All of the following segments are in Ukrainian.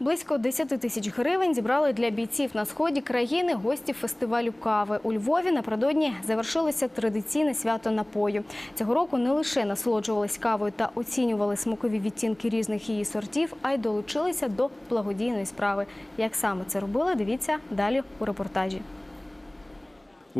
Близько 10 тисяч гривень зібрали для бійців на сході країни гості фестивалю кави. У Львові напередодні завершилося традиційне свято напою. Цього року не лише насолоджувались кавою та оцінювали смакові відтінки різних її сортів, а й долучилися до благодійної справи. Як саме це робили, дивіться далі у репортажі.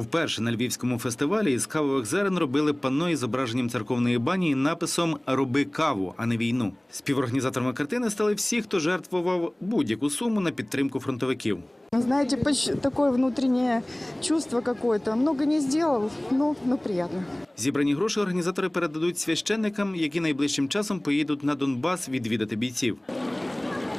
Вперше на львівському фестивалі із кавових зерен робили панно із зображенням церковної бані і написом Роби каву, а не війну. Співорганізаторами картини стали всі, хто жертвував будь-яку суму на підтримку фронтовиків. Знаете, поч- такое внутреннее чувство какое-то. Много не сделал, но, но приятно. Зібрані гроші організатори передадуть священникам, які найближчим часом поїдуть на Донбас відвідати бійців.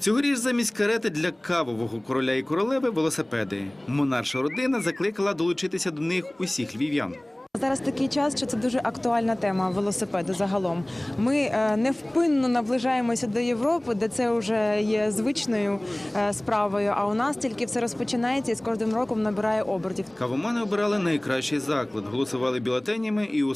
Цьогоріч замість карети для кавового короля і королеви велосипеди. Монарша родина закликала долучитися до них усіх львів'ян. Зараз такий час, що це дуже актуальна тема велосипеду загалом. Ми е, невпинно наближаємося до Європи, де це вже є звичною е, справою. А у нас тільки все розпочинається і з кожним роком набирає обертів. Кавомани обирали найкращий заклад, голосували бюлетенями і у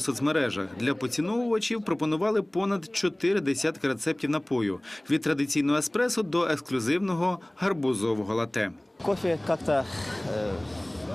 соцмережах. Для поціновувачів пропонували понад чотири десятки рецептів напою від традиційного еспресо до ексклюзивного гарбузового лате. Кофе как-то, э,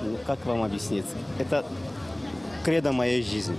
ну, как вам объяснить, это кредо моей жизни.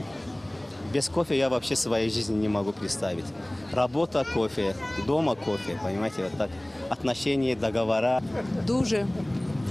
Без кофе я вообще своей жизни не могу представить. Работа кофе, дома кофе, понимаете, вот так. Отношения, договора. Дуже,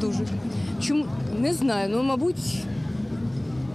дуже. Чому не знаю, ну мабуть,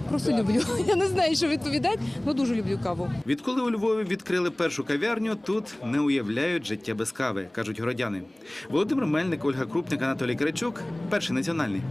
просто люблю. Я не знаю, що відповідати, але дуже люблю каву. Відколи у Львові відкрили першу кав'ярню, тут не уявляють життя без кави, кажуть городяни. Володимир Мельник, Ольга Крупник, Анатолій Киричук, перший національний.